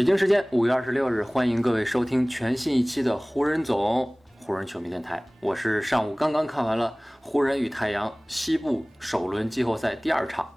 北京时间五月二十六日，欢迎各位收听全新一期的湖人总湖人球迷电台。我是上午刚刚看完了湖人与太阳西部首轮季后赛第二场，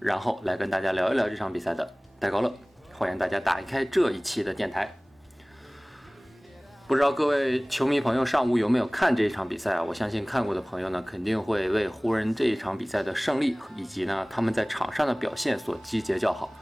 然后来跟大家聊一聊这场比赛的戴高乐。欢迎大家打开这一期的电台。不知道各位球迷朋友上午有没有看这一场比赛啊？我相信看过的朋友呢，肯定会为湖人这一场比赛的胜利以及呢他们在场上的表现所击节叫好。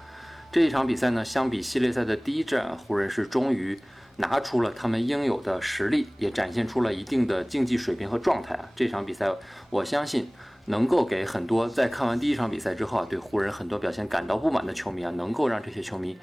这一场比赛呢，相比系列赛的第一战，湖人是终于拿出了他们应有的实力，也展现出了一定的竞技水平和状态啊。这场比赛，我相信能够给很多在看完第一场比赛之后啊，对湖人很多表现感到不满的球迷啊，能够让这些球迷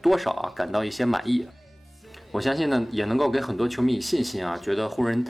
多少啊感到一些满意。我相信呢，也能够给很多球迷以信心啊，觉得湖人，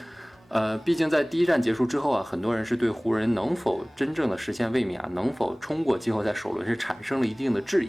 呃，毕竟在第一战结束之后啊，很多人是对湖人能否真正的实现卫冕啊，能否冲过季后赛首轮是产生了一定的质疑。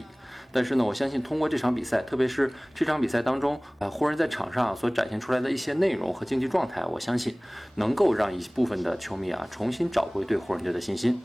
但是呢，我相信通过这场比赛，特别是这场比赛当中，啊，湖人在场上所展现出来的一些内容和竞技状态，我相信能够让一部分的球迷啊重新找回对湖人队的信心。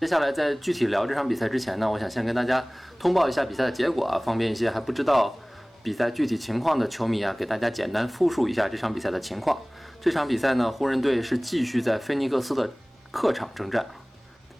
接下来在具体聊这场比赛之前呢，我想先跟大家通报一下比赛的结果啊，方便一些还不知道比赛具体情况的球迷啊，给大家简单复述一下这场比赛的情况。这场比赛呢，湖人队是继续在菲尼克斯的客场征战。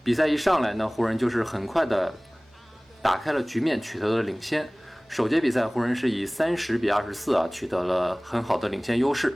比赛一上来呢，湖人就是很快的。打开了局面，取得了领先。首节比赛，湖人是以三十比二十四啊，取得了很好的领先优势。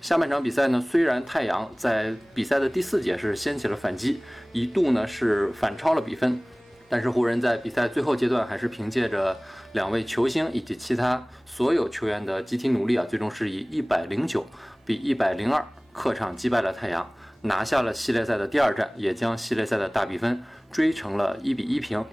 下半场比赛呢，虽然太阳在比赛的第四节是掀起了反击，一度呢是反超了比分，但是湖人在比赛最后阶段还是凭借着两位球星以及其他所有球员的集体努力啊，最终是以一百零九比一百零二客场击败了太阳，拿下了系列赛的第二战，也将系列赛的大比分追成了一比一平。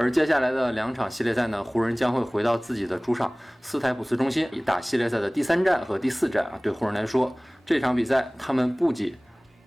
而接下来的两场系列赛呢，湖人将会回到自己的主场斯台普斯中心，以打系列赛的第三战和第四战啊。对湖人来说，这场比赛他们不仅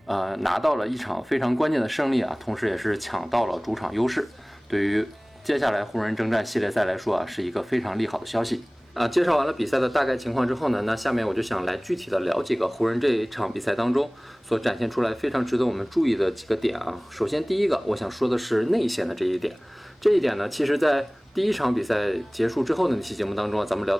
呃拿到了一场非常关键的胜利啊，同时也是抢到了主场优势。对于接下来湖人征战系列赛来说啊，是一个非常利好的消息啊。介绍完了比赛的大概情况之后呢，那下面我就想来具体的聊几个湖人这一场比赛当中所展现出来非常值得我们注意的几个点啊。首先第一个，我想说的是内线的这一点。这一点呢，其实，在第一场比赛结束之后的那期节目当中啊，咱们聊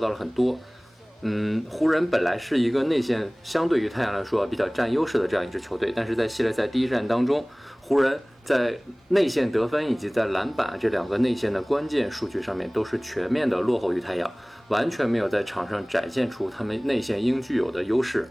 到了很多。嗯，湖人本来是一个内线相对于太阳来说比较占优势的这样一支球队，但是在系列赛第一战当中，湖人在内线得分以及在篮板这两个内线的关键数据上面都是全面的落后于太阳，完全没有在场上展现出他们内线应具有的优势。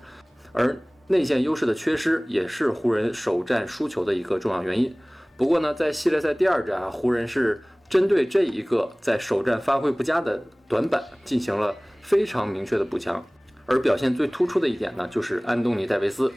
而内线优势的缺失，也是湖人首战输球的一个重要原因。不过呢，在系列赛第二战啊，湖人是针对这一个在首战发挥不佳的短板进行了非常明确的补强，而表现最突出的一点呢，就是安东尼戴维斯。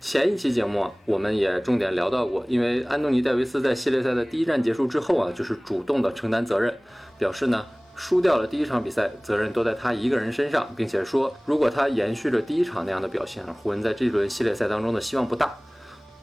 前一期节目我们也重点聊到过，因为安东尼戴维斯在系列赛的第一战结束之后啊，就是主动的承担责任，表示呢输掉了第一场比赛，责任都在他一个人身上，并且说如果他延续着第一场那样的表现，湖人在这轮系列赛当中的希望不大。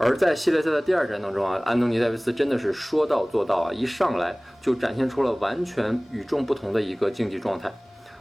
而在系列赛的第二战当中啊，安东尼戴维斯真的是说到做到啊，一上来就展现出了完全与众不同的一个竞技状态。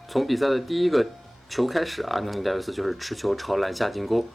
从比赛的第一个球开始，安东尼戴维斯就是持球朝篮下进攻。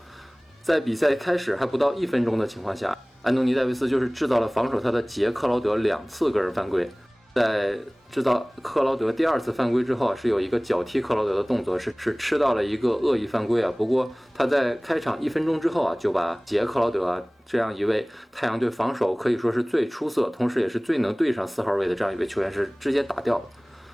在比赛开始还不到一分钟的情况下，安东尼戴维斯就是制造了防守他的杰克劳德两次个人犯规。在制造克劳德第二次犯规之后啊，是有一个脚踢克劳德的动作，是是吃到了一个恶意犯规啊。不过他在开场一分钟之后啊，就把杰克劳德这样一位太阳队防守可以说是最出色，同时也是最能对上四号位的这样一位球员是直接打掉了。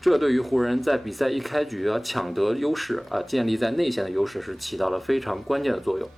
这对于湖人，在比赛一开局啊抢得优势啊，建立在内线的优势是起到了非常关键的作用。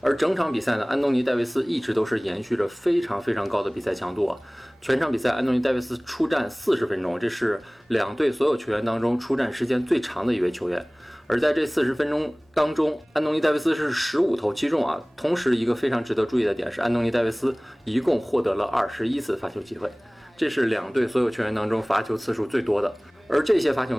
而整场比赛呢，安东尼戴维斯一直都是延续着非常非常高的比赛强度啊。全场比赛，安东尼戴维斯出战四十分钟，这是两队所有球员当中出战时间最长的一位球员。而在这四十分钟当中，安东尼戴维斯是十五投七中啊。同时，一个非常值得注意的点是，安东尼戴维斯一共获得了二十一次发球机会，这是两队所有球员当中罚球次数最多的。而这些罚球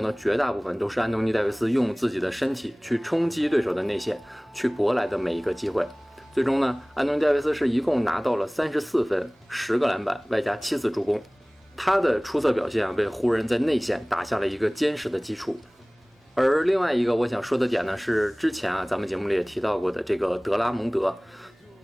呢，绝大部分都是安东尼戴维斯用自己的身体去冲击对手的内线，去博来的每一个机会。最终呢，安东尼戴维斯是一共拿到了三十四分、十个篮板，外加七次助攻。他的出色表现啊，为湖人在内线打下了一个坚实的基础。而另外一个我想说的点呢，是之前啊，咱们节目里也提到过的这个德拉蒙德。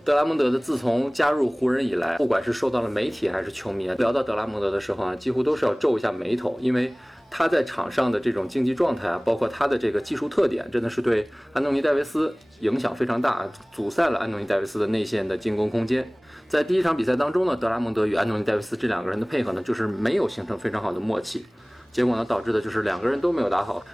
德拉蒙德的自从加入湖人以来，不管是受到了媒体还是球迷聊到德拉蒙德的时候啊，几乎都是要皱一下眉头，因为他在场上的这种竞技状态啊，包括他的这个技术特点，真的是对安东尼戴维斯影响非常大，阻塞了安东尼戴维斯的内线的进攻空间。在第一场比赛当中呢，德拉蒙德与安东尼戴维斯这两个人的配合呢，就是没有形成非常好的默契，结果呢，导致的就是两个人都没有打好，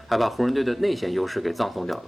还把湖人队的内线优势给葬送掉了。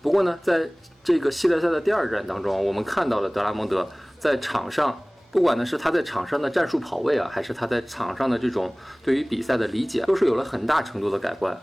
不过呢，在这个系列赛的第二战当中，我们看到了德拉蒙德在场上，不管呢是他在场上的战术跑位啊，还是他在场上的这种对于比赛的理解，都是有了很大程度的改观。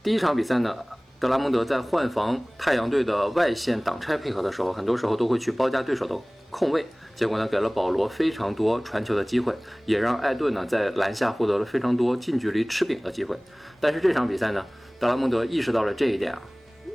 第一场比赛呢，德拉蒙德在换防太阳队的外线挡拆配合的时候，很多时候都会去包夹对手的空位，结果呢，给了保罗非常多传球的机会，也让艾顿呢在篮下获得了非常多近距离吃饼的机会。但是这场比赛呢，德拉蒙德意识到了这一点啊。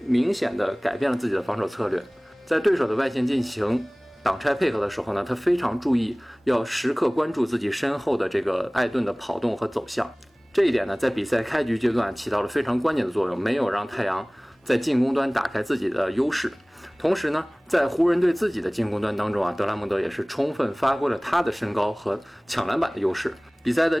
明显的改变了自己的防守策略，在对手的外线进行挡拆配合的时候呢，他非常注意要时刻关注自己身后的这个艾顿的跑动和走向。这一点呢，在比赛开局阶段起到了非常关键的作用，没有让太阳在进攻端打开自己的优势。同时呢，在湖人队自己的进攻端当中啊，德拉蒙德也是充分发挥了他的身高和抢篮板的优势。比赛的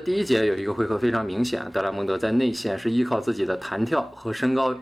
第一节有一个回合非常明显，德拉蒙德在内线是依靠自己的弹跳和身高。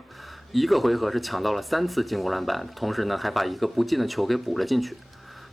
一个回合是抢到了三次进攻篮板，同时呢还把一个不进的球给补了进去。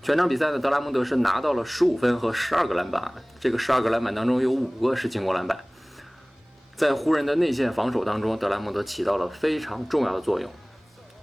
全场比赛呢，德拉蒙德是拿到了十五分和十二个篮板，这个十二个篮板当中有五个是进攻篮板。在湖人的内线防守当中，德拉蒙德起到了非常重要的作用。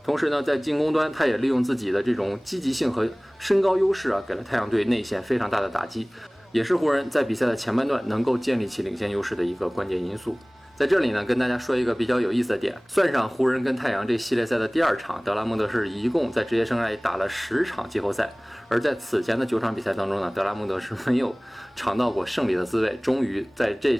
同时呢，在进攻端，他也利用自己的这种积极性和身高优势啊，给了太阳队内线非常大的打击，也是湖人在比赛的前半段能够建立起领先优势的一个关键因素。在这里呢，跟大家说一个比较有意思的点，算上湖人跟太阳这系列赛的第二场，德拉蒙德是一共在职业生涯里打了十场季后赛，而在此前的九场比赛当中呢，德拉蒙德是没有尝到过胜利的滋味。终于在这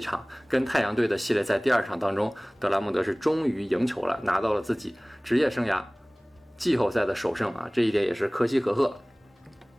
场跟太阳队的系列赛第二场当中，德拉蒙德是终于赢球了，拿到了自己职业生涯季后赛的首胜啊，这一点也是可喜可贺。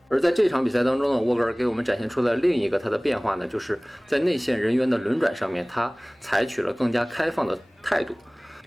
而在这场比赛当中呢，沃格尔给我们展现出了另一个他的变化呢，就是在内线人员的轮转上面，他采取了更加开放的态度，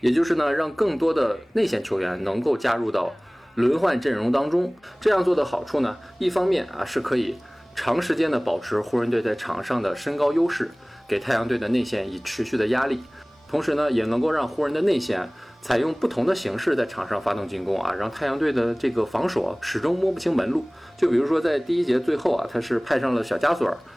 也就是呢，让更多的内线球员能够加入到轮换阵容当中。这样做的好处呢，一方面啊是可以长时间的保持湖人队在场上的身高优势，给太阳队的内线以持续的压力，同时呢，也能够让湖人的内线。采用不同的形式在场上发动进攻啊，让太阳队的这个防守始终摸不清门路。就比如说在第一节最后啊，他是派上了小加索尔，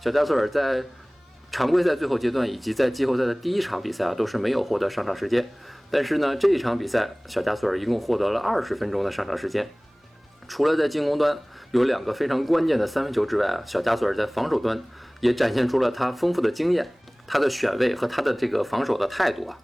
小加索尔在常规赛最后阶段以及在季后赛的第一场比赛啊，都是没有获得上场时间。但是呢，这一场比赛小加索尔一共获得了二十分钟的上场时间。除了在进攻端有两个非常关键的三分球之外啊，小加索尔在防守端也展现出了他丰富的经验，他的选位和他的这个防守的态度啊。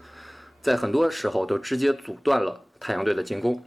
在很多时候都直接阻断了太阳队的进攻。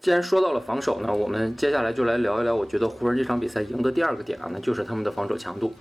既然说到了防守呢，我们接下来就来聊一聊，我觉得湖人这场比赛赢的第二个点啊，那就是他们的防守强度。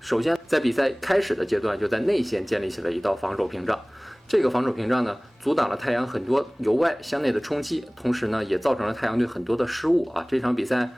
首先，在比赛开始的阶段，就在内线建立起了一道防守屏障。这个防守屏障呢，阻挡了太阳很多由外向内的冲击，同时呢，也造成了太阳队很多的失误啊。这场比赛，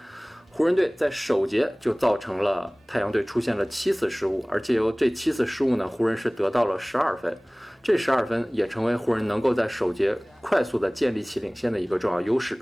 湖人队在首节就造成了太阳队出现了七次失误，而借由这七次失误呢，湖人是得到了十二分。这十二分也成为湖人能够在首节快速的建立起领先的一个重要优势。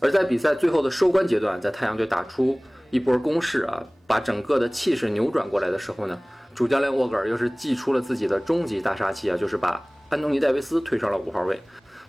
而在比赛最后的收官阶段，在太阳队打出一波攻势啊，把整个的气势扭转过来的时候呢，主教练沃格尔又是祭出了自己的终极大杀器啊，就是把安东尼戴维斯推上了五号位。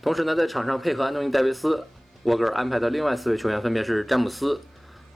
同时呢，在场上配合安东尼戴维斯，沃格尔安排的另外四位球员分别是詹姆斯、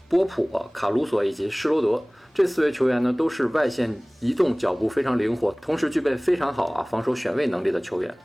波普、卡鲁索以及施罗德。这四位球员呢，都是外线移动脚步非常灵活，同时具备非常好啊防守选位能力的球员。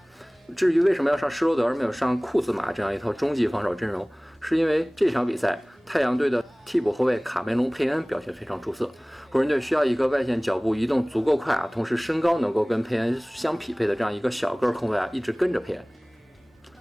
至于为什么要上施罗德而没有上库兹马这样一套终极防守阵容，是因为这场比赛太阳队的替补后卫卡梅隆佩恩表现非常出色，湖人队需要一个外线脚步移动足够快啊，同时身高能够跟佩恩相匹配的这样一个小个控卫啊，一直跟着佩恩。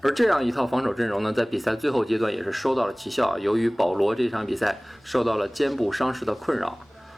而这样一套防守阵容呢，在比赛最后阶段也是收到了奇效，由于保罗这场比赛受到了肩部伤势的困扰。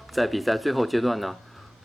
在比赛最后阶段呢，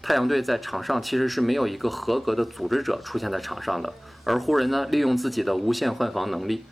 太阳队在场上其实是没有一个合格的组织者出现在场上的，而湖人呢，利用自己的无限换防能力，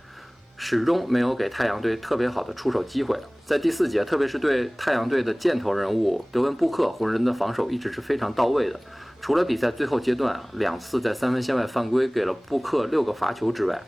始终没有给太阳队特别好的出手机会。在第四节，特别是对太阳队的箭头人物德文布克，湖人的防守一直是非常到位的。除了比赛最后阶段两次在三分线外犯规给了布克六个罚球之外，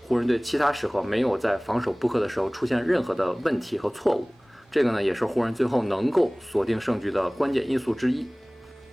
湖人队其他时候没有在防守布克的时候出现任何的问题和错误。这个呢，也是湖人最后能够锁定胜局的关键因素之一。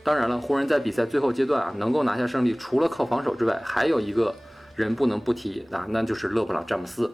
当然了，湖人在比赛最后阶段啊，能够拿下胜利，除了靠防守之外，还有一个人不能不提啊，那就是勒布朗·詹姆斯。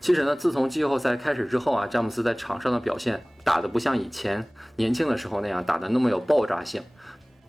其实呢，自从季后赛开始之后啊，詹姆斯在场上的表现打得不像以前年轻的时候那样打得那么有爆炸性，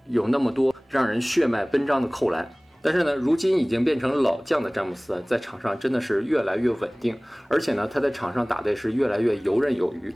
有那么多让人血脉奔张的扣篮。但是呢，如今已经变成老将的詹姆斯在场上真的是越来越稳定，而且呢，他在场上打的是越来越游刃有余。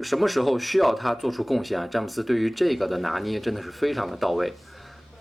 什么时候需要他做出贡献啊？詹姆斯对于这个的拿捏真的是非常的到位。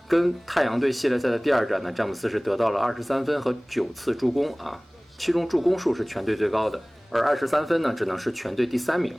跟太阳队系列赛的第二战呢，詹姆斯是得到了二十三分和九次助攻啊，其中助攻数是全队最高的，而二十三分呢只能是全队第三名。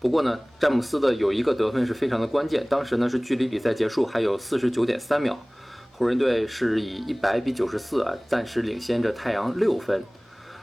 不过呢，詹姆斯的有一个得分是非常的关键，当时呢是距离比赛结束还有四十九点三秒，湖人队是以一百比九十四啊暂时领先着太阳六分。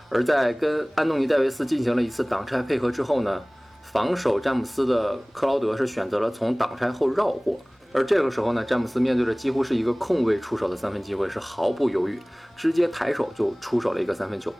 而在跟安东尼戴维斯进行了一次挡拆配合之后呢。防守詹姆斯的克劳德是选择了从挡拆后绕过，而这个时候呢，詹姆斯面对着几乎是一个空位出手的三分机会，是毫不犹豫，直接抬手就出手了一个三分球。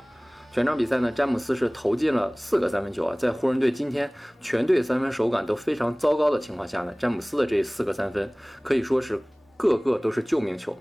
全场比赛呢，詹姆斯是投进了四个三分球啊，在湖人队今天全队三分手感都非常糟糕的情况下呢，詹姆斯的这四个三分可以说是个个都是救命球。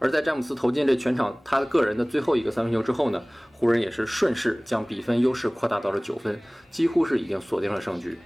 而在詹姆斯投进这全场他个人的最后一个三分球之后呢，湖人也是顺势将比分优势扩大到了九分，几乎是已经锁定了胜局。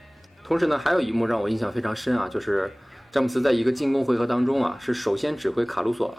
同时呢，还有一幕让我印象非常深啊，就是詹姆斯在一个进攻回合当中啊，是首先指挥卡鲁索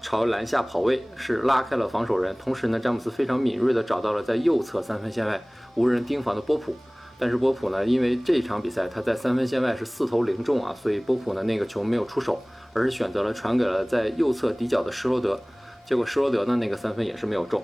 朝篮下跑位，是拉开了防守人。同时呢，詹姆斯非常敏锐地找到了在右侧三分线外无人盯防的波普。但是波普呢，因为这场比赛他在三分线外是四投零中啊，所以波普呢那个球没有出手。而是选择了传给了在右侧底角的施罗德，结果施罗德呢那个三分也是没有中。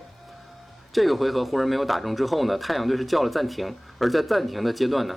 这个回合湖人没有打中之后呢，太阳队是叫了暂停，而在暂停的阶段呢，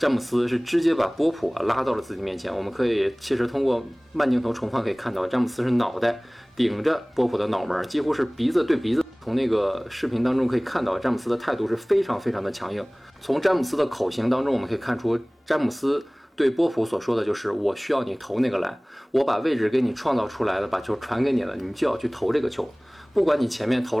詹姆斯是直接把波普啊拉到了自己面前。我们可以其实通过慢镜头重放可以看到，詹姆斯是脑袋顶着波普的脑门，几乎是鼻子对鼻子。从那个视频当中可以看到，詹姆斯的态度是非常非常的强硬。从詹姆斯的口型当中，我们可以看出詹姆斯。对波普所说的就是，我需要你投那个篮，我把位置给你创造出来了，把球传给你了，你就要去投这个球，不管你前面投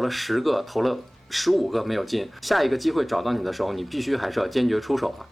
了十个，投了十五个没有进，下一个机会找到你的时候，你必须还是要坚决出手啊！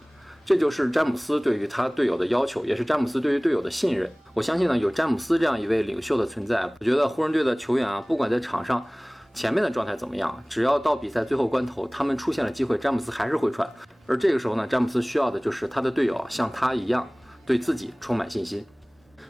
这就是詹姆斯对于他队友的要求，也是詹姆斯对于队友的信任。我相信呢，有詹姆斯这样一位领袖的存在，我觉得湖人队的球员啊，不管在场上前面的状态怎么样，只要到比赛最后关头，他们出现了机会，詹姆斯还是会传。而这个时候呢，詹姆斯需要的就是他的队友像他一样对自己充满信心。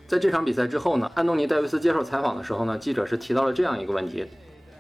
在这场比赛之后呢，安东尼戴维斯接受采访的时候呢，记者是提到了这样一个问题。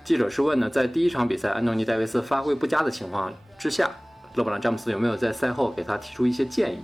记者是问呢，在第一场比赛安东尼戴维斯发挥不佳的情况之下，勒布朗詹姆斯有没有在赛后给他提出一些建议？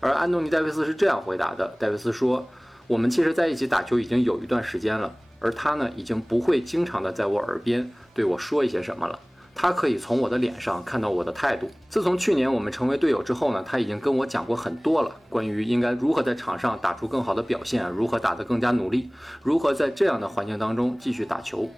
而安东尼戴维斯是这样回答的：戴维斯说，我们其实在一起打球已经有一段时间了，而他呢，已经不会经常的在我耳边对我说一些什么了。他可以从我的脸上看到我的态度。自从去年我们成为队友之后呢，他已经跟我讲过很多了，关于应该如何在场上打出更好的表现，如何打得更加努力，如何在这样的环境当中继续打球。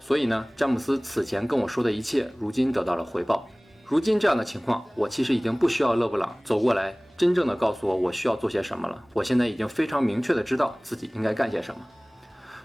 所以呢，詹姆斯此前跟我说的一切，如今得到了回报。如今这样的情况，我其实已经不需要勒布朗走过来，真正的告诉我我需要做些什么了。我现在已经非常明确的知道自己应该干些什么。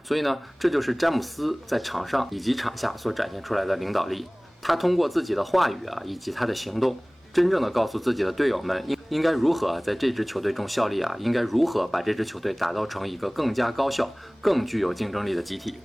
所以呢，这就是詹姆斯在场上以及场下所展现出来的领导力。他通过自己的话语啊，以及他的行动，真正的告诉自己的队友们应应该如何在这支球队中效力啊，应该如何把这支球队打造成一个更加高效、更具有竞争力的集体。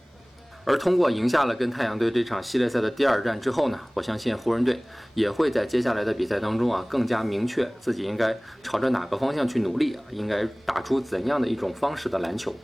而通过赢下了跟太阳队这场系列赛的第二战之后呢，我相信湖人队也会在接下来的比赛当中啊，更加明确自己应该朝着哪个方向去努力啊，应该打出怎样的一种方式的篮球。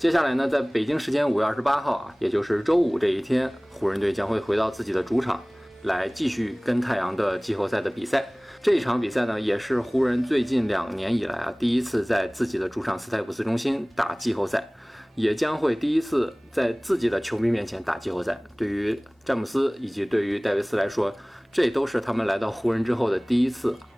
接下来呢，在北京时间五月二十八号啊，也就是周五这一天，湖人队将会回到自己的主场，来继续跟太阳的季后赛的比赛。这场比赛呢，也是湖人最近两年以来啊，第一次在自己的主场斯台普斯中心打季后赛，也将会第一次在自己的球迷面前打季后赛。对于詹姆斯以及对于戴维斯来说，这都是他们来到湖人之后的第一次。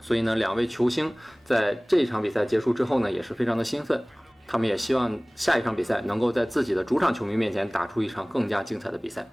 所以呢，两位球星在这场比赛结束之后呢，也是非常的兴奋。他们也希望下一场比赛能够在自己的主场球迷面前打出一场更加精彩的比赛。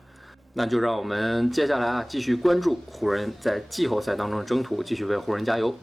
那就让我们接下来啊，继续关注湖人，在季后赛当中的征途，继续为湖人加油。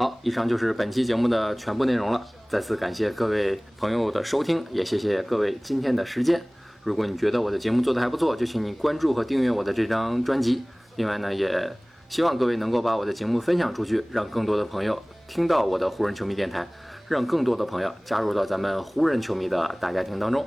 好，以上就是本期节目的全部内容了。再次感谢各位朋友的收听，也谢谢各位今天的时间。如果你觉得我的节目做得还不错，就请你关注和订阅我的这张专辑。另外呢，也希望各位能够把我的节目分享出去，让更多的朋友听到我的湖人球迷电台，让更多的朋友加入到咱们湖人球迷的大家庭当中。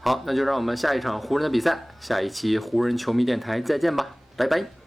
好，那就让我们下一场湖人的比赛，下一期湖人球迷电台再见吧，拜拜。